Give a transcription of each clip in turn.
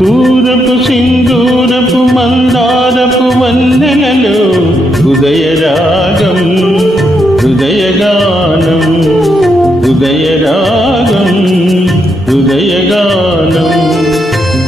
తూరపు సింధూరపు మందారపు వన్నెలలో హృదయరాగం హృదయగానం హృదయ రాగం హృదయగానం.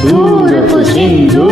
తూరపు సింధూ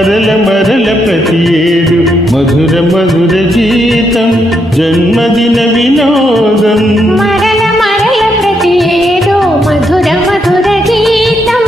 మరల మరల ప్రతి ఏడు మధుర మధుర గీతం జన్మదిన వినోదం. మరల మరల ప్రతి ఏడు మధుర మధుర గీతం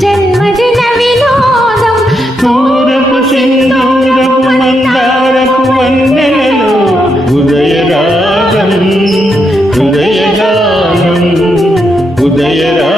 జన్మదిన వినోదం. తూరపు సింధూరపు మందారపు వన్నెలలో ఉదయరాగం ఉదయగానం ఉదయరా